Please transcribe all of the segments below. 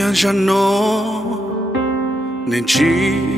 ô chan nó nên chỉ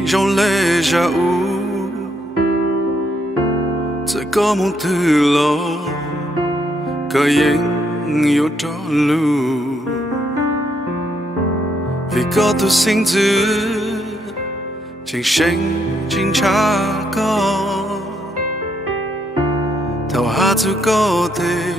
trong lệ ra u sẽ có một thứ lo cơ yên yêu cho lu vì có tu sinh dư chính sinh chính cha có thầu hát dù có thể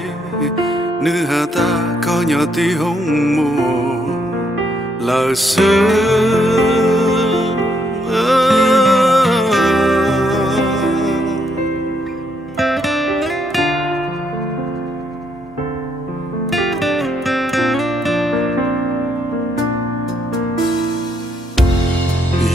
nữ hạ ta có nhỏ tí hông mùa lời xưa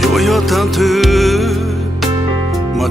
yo yo tháng thứ mà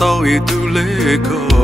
tao ý tu lê có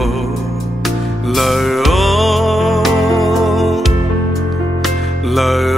lời ô lời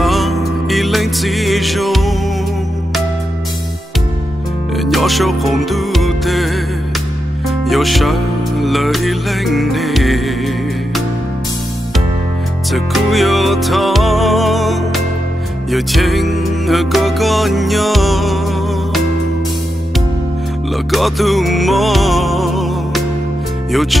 有几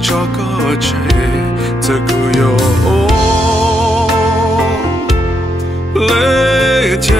扎个车这个哟，来听，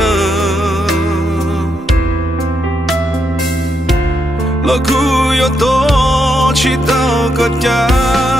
老古有多起到个家。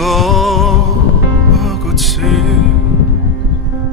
梦中 có có chi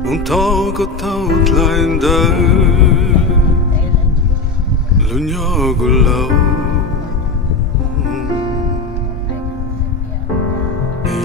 mong thâu có thâu lại đời luôn nhớ của lâu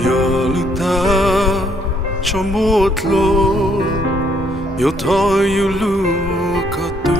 giờ lúc ta cho một lô yêu thôi yêu lu có tu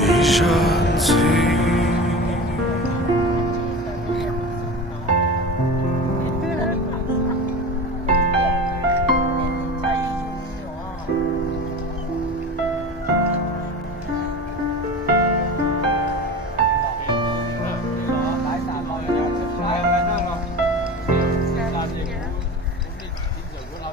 ý chân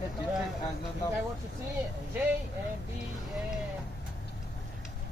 Uh, I want to see j and B and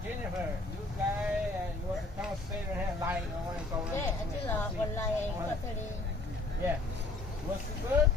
Jennifer. You guys, you want to come. Yeah, one. Yeah. What's good?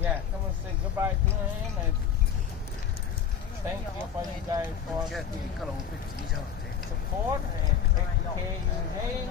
Yeah, come and say goodbye to him and thank you for you guys for support and take care of Jay.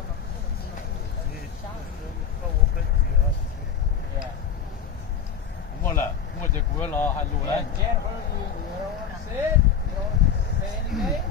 Mua là, mua chỉ của lọ hai lùi đấy. Yeah, Jennifer, you, you don't want to say it? You don't want to say anything?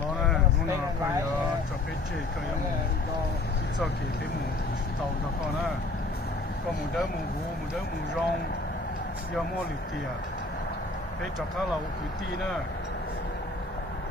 lo nè nó nó coi giờ cho bé chơi coi giờ Yeah, mù you go. cho kì bé mù tàu cho con nè có mù đỡ mù hú mù đỡ mù rong giờ mua lịt tiền bé cho tháo là cứ ti nè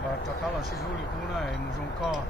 và cho tháo là xí lú lịt hú này mù rong co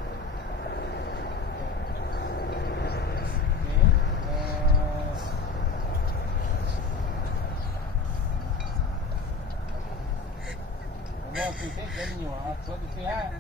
Well, if you think then you are, what if you have?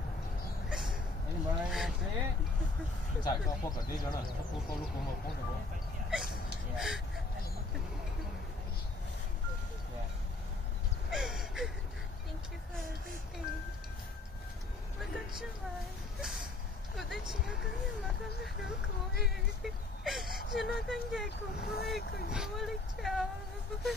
Anybody want to see it? Chạy cho cô cả đi cho này, cho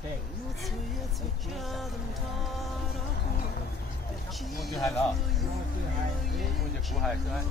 So, right, okay. Mua thứ hai lọ, mua chỉ của hai thứ hai.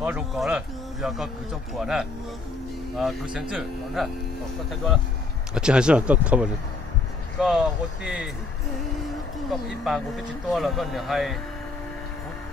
Có rụng có rồi, bây giờ có cứ trong quả này, à cứ sáng chữ, đó nè, có thay đổi 啊，这还是啊，到靠不了。 có một tí có ít bằng một tí chỉ to là con nhà hay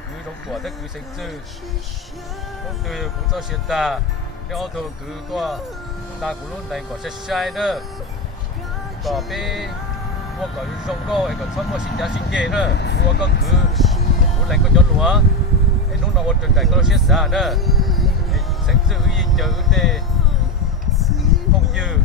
cứ trong quả tất cứ sáng chữ, có Từ cũng cứ to, ta cũng luôn đánh quả sẽ sai nữa, có bé mua có rong có, có xong mua xin giá sinh kế nữa, mua có cứ cũng đánh có cho lúa, cái lúc nào một trận đánh có sẽ xa nữa, sáng chữ gì chờ để không dư.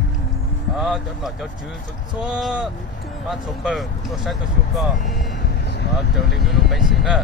À cho nó cho chữ cho số mà số bờ số sai số số co à chờ lên cái lúc mấy sự nè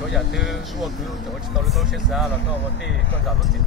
số nhà tư số cứ chỗ tôi tao lúc sẽ ra là nó một tí con giả lúc chỉ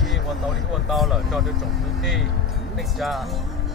phố khi quan tàu đi quan tàu là cho được trồng cứ đi, định cha,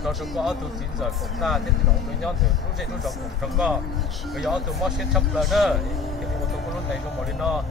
cho chúng có tụ chín giờ cũng ta thế thì nó với nhau từ lúc dậy lúc trồng cũng trồng co cái gió tụ mất sẽ chấp lần nữa. Cái gì mà tụ có lúc này nó bỏ đi nó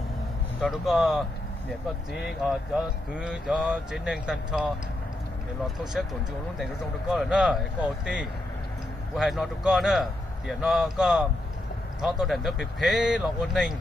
cho nó có để có gì ờ cho cứ cho trên nền tận cho. Để lo thu xếp chuẩn chịu này nó trong được có rồi nữa có tí của hai nó được có nữa thì nó có thọ tôi đền được bị phê lọ ôn ninh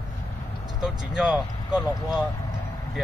tôi chỉ nhỏ có lọ qua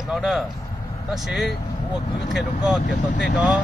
nó nữa ta sẽ của cứ khi được có tiền tận tên đó,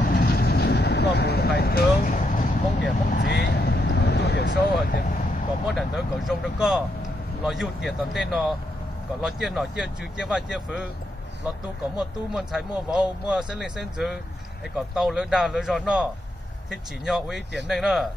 có một hai tướng mong tiền mong gì tôi hiểu số rồi thì có mỗi đàn tới có rong được có lo dụ tiền tận tên nó có lo chia nó chia chữ chia vai chia phứ. Lo tu có một tu muốn thấy mua vào mua sẽ lên sen dư. Hay có tàu lỡ đào lỡ gió nó thì chỉ nhỏ với tiền này nữa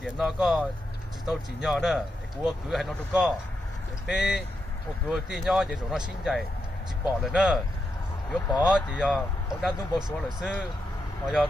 tiền nó có chỉ tàu chỉ nhỏ nữa thì của cứ hay nó được có thế một cứ thì nhỏ thì rồi nó sinh dậy chỉ bỏ lên nữa 有包就要我那都不说了是，我要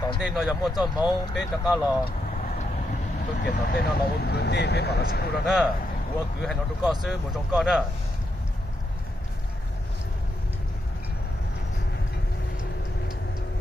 当地那要么做毛没得干了，都见到那老公地没把那收了呢，我 cứ hay nó đâu có sự một trong có đó.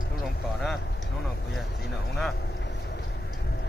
Lúc rong cỏ đó, nó nó cũng giờ gì nó không đó.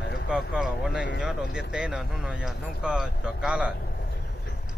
Hay lúc có có là vấn anh nhớ đồng tiền tế nó nó nó giờ nó có cho cá là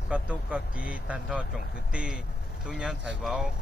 có tu có kỳ tan cho trồng cứ ti tu nhân thầy vào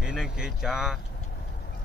kỹ năng kỹ cha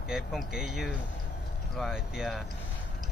kỹ phong kỹ dư. Loại tiền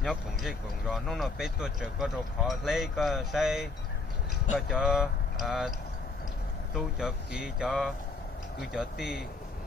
nhóc cũng dễ cũng rồi nó nó bé tôi chờ có đồ khó lấy có say có cho à, tu cho kỹ cho cứ cho ti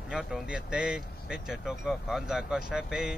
nhóc trồng điện tê bé chơi tôi có khó ra có say bé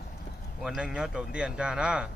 còn năng nhóc trồng điện ra nó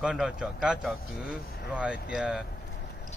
con đồ cho cá cho cứ loại tiền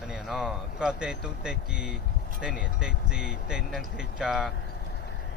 này nó. Có tê tu tê kỳ tê nè tê gì tê năng tê cha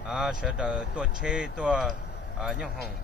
à sẽ đỡ tua chê tua à nhung hồng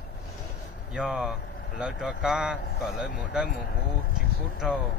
do lỡ cho cá có lỡ một đôi một hú chỉ phút trâu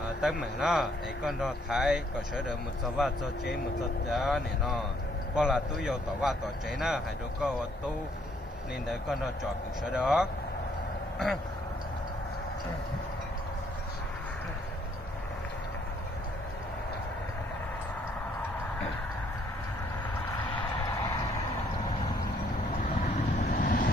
à tới mình nó để con đó thái có sẽ đỡ một số vạt cho chế một số giá này nó qua là tôi yêu tỏ vạt tỏ chế nó hay đâu có tu nên để con đó chọn cũng sẽ đó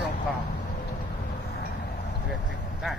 rong cỏ việc gì ta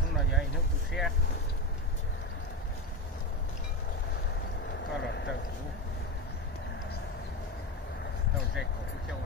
không là vậy nước tụt xe có là tờ cũ đầu dây cổ châu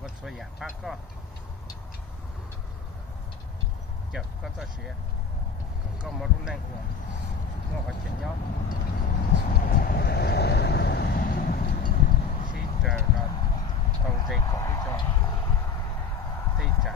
vật số giả phát con chợ có ta sẽ còn có một lúc này của nó có trên nhóm khi chờ là tàu dây cổ cho tây trả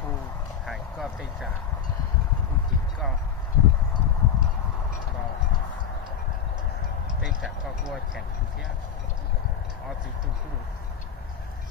khu hải có tây trả khu chỉ có và tây chặt có qua chặt khu kia ở thì tu khu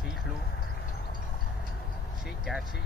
xí lú xí chả xí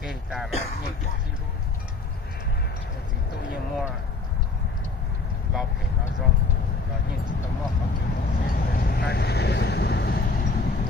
kê ta là nhiều cái chi luôn thì tu như mua lọc để nó rong rồi nhưng chỉ tôi mua không được một xe hai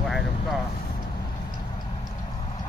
của hai đồng có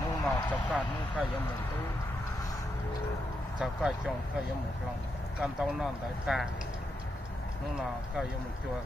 nu màu cho cả nu có giống mình tu cho cả chồng có giống mình lòng cầm tao non tới ta lúc nào có yêu một chùa.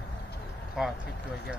Hòa thì chùa giờ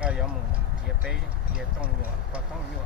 có yêu một dễ tế dễ tông nhựa và tông nhựa.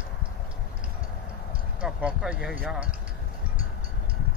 Có bỏ có yêu yêu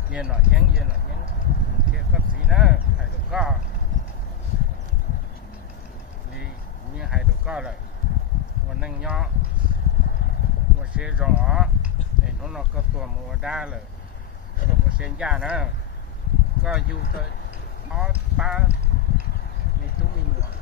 dễ nói nhắn dễ nói nhắn. Kia cấp sĩ nữa hai đồ có. Đi, như hai đồ có rồi. Mà nâng nhỏ. Mà xe rõ. Để nó nó có tua mùa đa rồi. Rồi mà xe già nữa. Có du tới. ฮโดรก็เลยวันนึงย่อวันเสียรอไอ้นู้นก็ตัวมัวได้เลยแต่วันเสียยานะ ก็อยู่ตัวออปลามีตุ้มีหนวด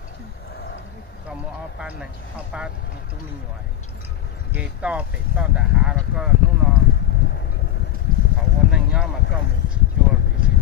ก็มัวออปลาหนึ่งออปลามีตุ้มีหนวด cái to bị to đã hạ rồi có nó nó họ quan nên nhớ mà có một chùa thì chỉ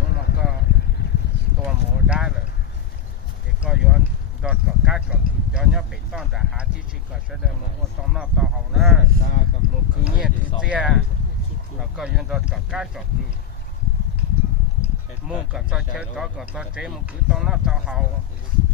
mua cả tao chơi tao cả tao chế một cứ tao nó tao hậu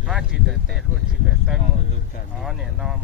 nó chỉ để tê luôn chỉ để tê một nó nè nó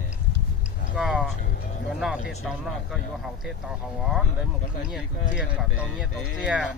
có có nó thế tao nó có vô hậu thế tao hậu ó lấy một cái nhiệt cứ chia cả tao nhiệt tao chia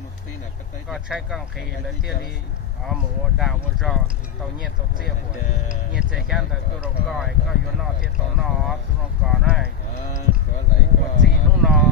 có trái con khi lấy tia đi ở mùa đào mùa rò tao nhiệt tao chia của nhiệt chơi khan tao tôi rồi coi có vô nó thế tao nó tôi không có này một gì lúc nó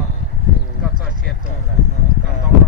có cho chia tôi là còn tao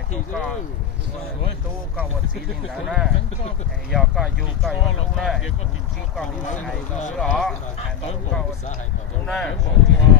họ ai cũng có tu có một tí nhìn đó. Nè giờ có du có yếu lúc nè chỉ có đi mà hay có đó ai cũng có lúc nè một tí nhìn đó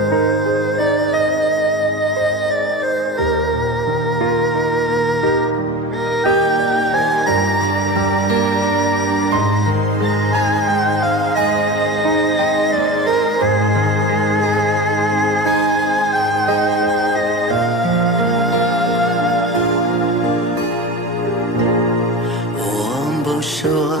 câu xưa.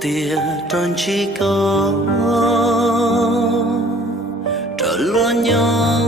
Tia tròn chỉ có, trở luôn nhau.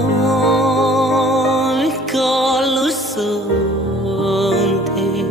Có lối sương thì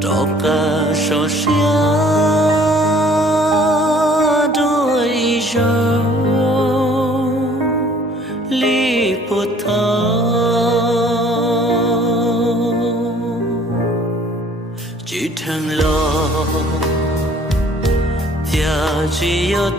trọc cả sầu riêng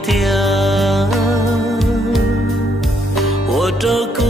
tia ô trâu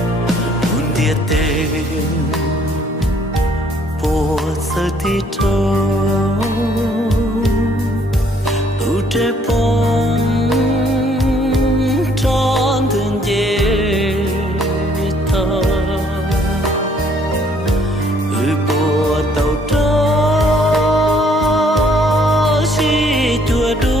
tua đua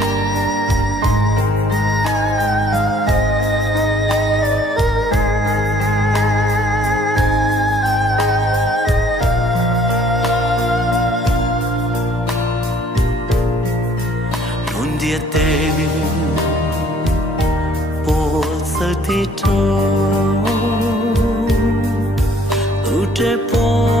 कुटे पो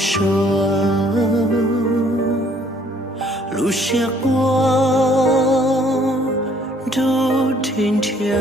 说，路斜过，都听天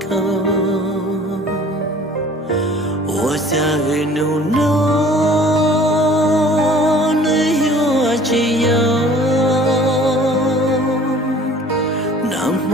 歌。我在努诺，那有只有，那么。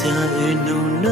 在努诺。